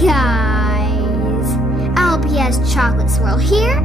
guys, LPS Chocolate Swirl here,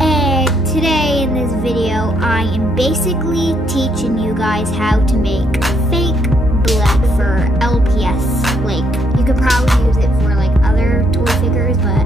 and today in this video I am basically teaching you guys how to make fake blood for LPS. Like, you could probably use it for like other toy figures, but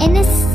in this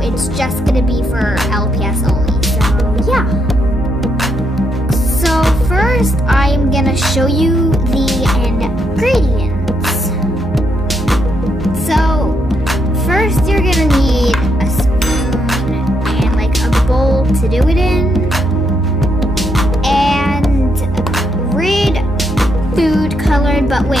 but wait.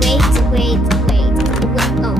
Wait, wait, wait. wait oh.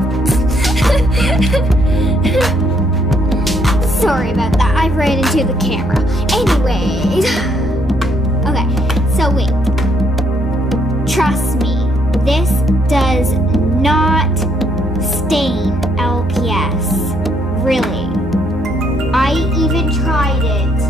Sorry about that. I ran into the camera. Anyways. Okay, so wait. Trust me, this does not stain LPS. Really. I even tried it.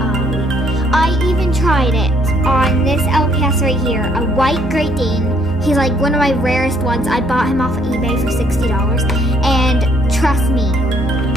Um, I even tried it on this LPS right here, a white Great Dane. He's like one of my rarest ones. I bought him off of eBay for $60. And trust me,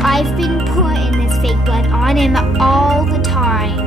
I've been putting this fake blood on him all the time.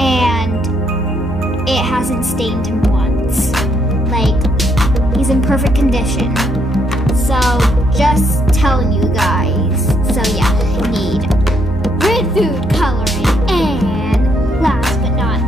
And it hasn't stained him once. Like, he's in perfect condition. So, just telling you guys. So yeah, need red food coloring and last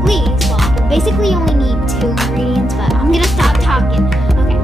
least, well, basically you only need two ingredients, but I'm gonna stop talking. Okay.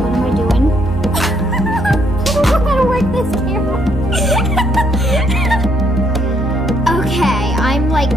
What am I doing? I don't know how to work this camera. okay, I'm like,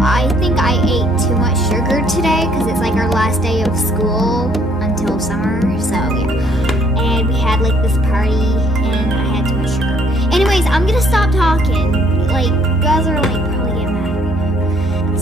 I think I ate too much sugar today because it's like our last day of school until summer, so yeah. And we had like this party and I had too much sugar. Anyways, I'm gonna stop talking. Like, guys are like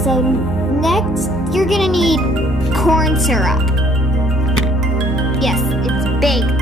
So, next, you're gonna need corn syrup. Yes, it's big.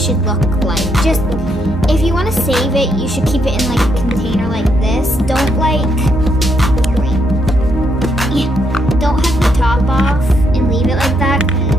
Should look like. Just if you want to save it, you should keep it in like a container like this. Don't like don't have the top off and leave it like that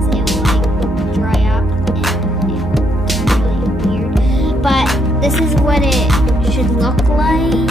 this is what it should look like.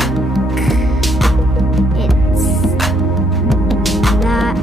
It's that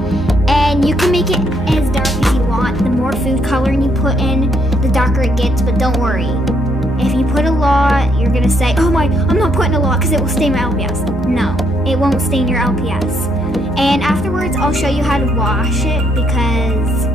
and you can make it as dark as you want. The more food coloring you put in, the darker it gets, but don't worry. If you put a lot, you're gonna say, oh my, I'm not putting a lot because it will stain my LPS. No, it won't stain your LPS. And afterwards, I'll show you how to wash it because,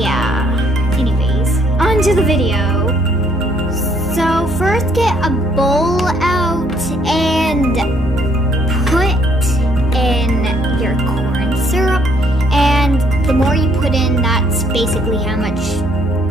yeah. Anyways, on to the video. First get a bowl out and put in your corn syrup and the more you put in that's basically how much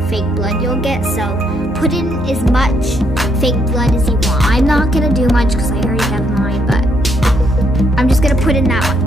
fake blood you'll get. So put in as much fake blood as you want. I'm not gonna do much because i already have mine but i'm just gonna put in that much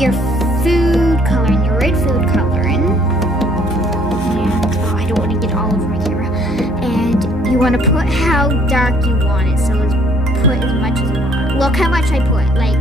your food coloring, your red food coloring. And oh, I don't want to get all over my camera. And you want to put how dark you want it. So let's put as much as you want. Look how much I put. Like,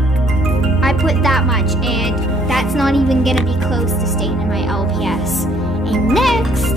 I put that much. And that's not even going to be close to staying in my LPS. And next,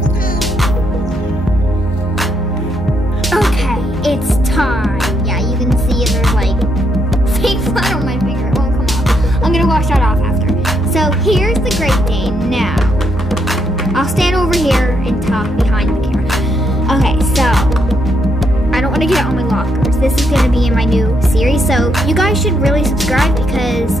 This is gonna be in my new series, so you guys should really subscribe because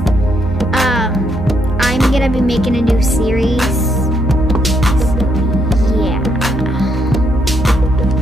um, I'm gonna be making a new series. So, yeah,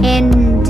and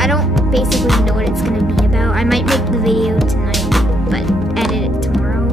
I don't basically know what it's gonna be about. I might make the video tonight, but edit it tomorrow.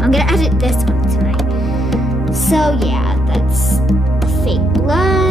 I'm gonna edit this one tonight. So yeah, that's fake blood.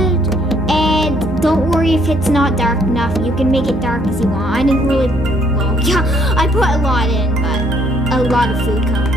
Don't worry if it's not dark enough. You can make it dark as you want. I didn't really, well, yeah, I put a lot in, but a lot of food coloring.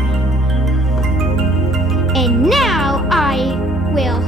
And now I will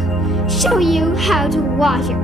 show you how to wash it.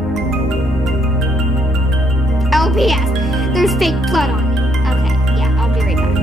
LPS, there's fake blood on me. Okay, yeah, I'll be right back.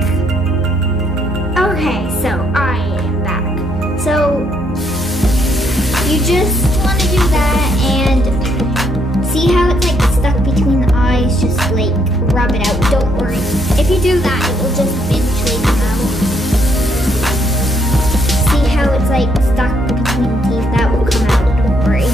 Okay, so I am back. So you just between the eyes. Just like rub it out. Don't worry. If you do that, it will just eventually come out. See how it's like stuck between the teeth? That will come out. Don't worry.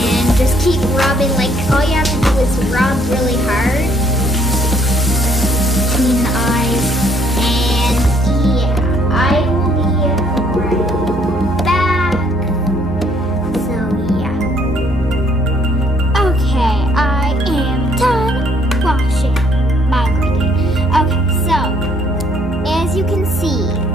And just keep rubbing. Like all you have to do is rub really hard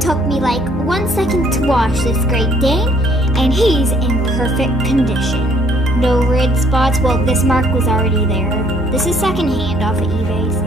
took me like one second to wash this Great Dane, and he's in perfect condition. No red spots. Well, this mark was already there. This is secondhand off of eBay, so.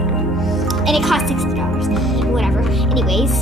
and it cost sixty dollars. Whatever. Anyways,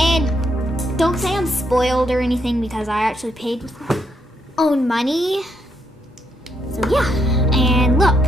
and don't say I'm spoiled or anything because I actually paid with my own money. So yeah, and look,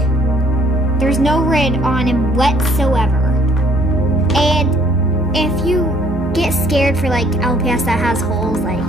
there's no red on him whatsoever. And if you get scared for like LPS that has holes, like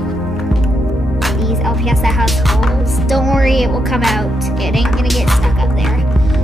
these LPS that has holes, don't worry, it will come out. It ain't gonna get stuck up there.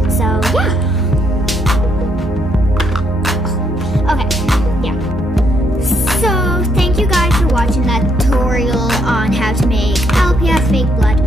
So yeah. Okay, yeah. So, thank you guys for watching that tutorial on how to make LPS fake blood.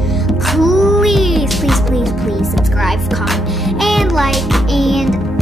Please, please, please, please subscribe, comment, and like, and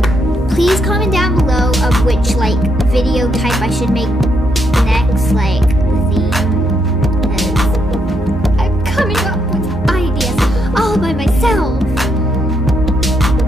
which, like, video type I should make next, like, theme. I'm uh, coming up with ideas all by myself.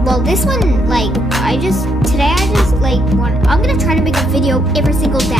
Well, this one, like, I just, today I just, like, want, I'm gonna try to make a video every single day.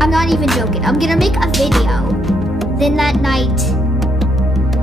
I'm not even joking. I'm gonna make a video. Then that night,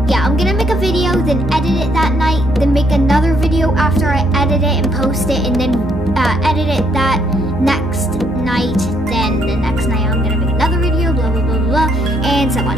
yeah, I'm gonna make a video, then edit it that night, then make another video after I edit it and post it, and then uh, edit it that next night. Then the next night, I'm gonna make another video, blah, blah, blah, blah, blah, and so on.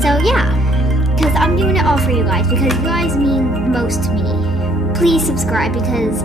So, yeah, because I'm doing it all for you guys, because you guys mean most to me. Please subscribe, because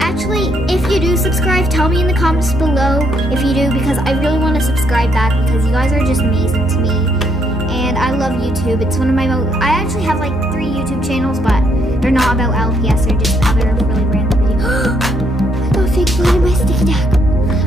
actually, if you do subscribe, tell me in the comments below if you do, because I really want to subscribe back, because you guys are just amazing to me and I love YouTube. It's one of my most. I actually have like three YouTube channels, but they're not about LPS. They're just other really random videos. I got fake in my sticky deck.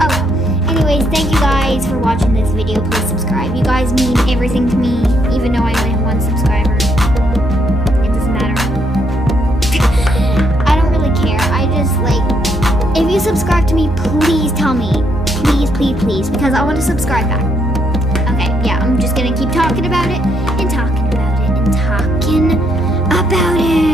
Oh well. Anyways, thank you guys for watching this video. Please subscribe. You guys mean everything to me, even though I only have one subscriber. It doesn't matter. I don't really care. I just like. If you subscribe to me, please tell me. Please, please, please, because I want to subscribe back. Yeah, I'm just gonna keep talking about it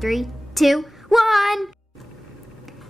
Three, two, one.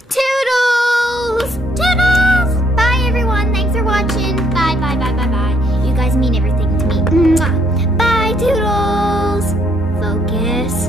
Toodles! Toodles! Bye, everyone. Thanks for watching. Bye, bye, bye, bye, bye. You guys mean everything to me. Mwah. Bye, Toodles! Focus.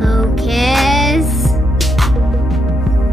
Focus.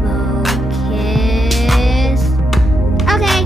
Focus. Okay,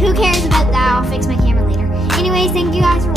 who cares about that? I'll fix my camera later. Anyways, thank you guys for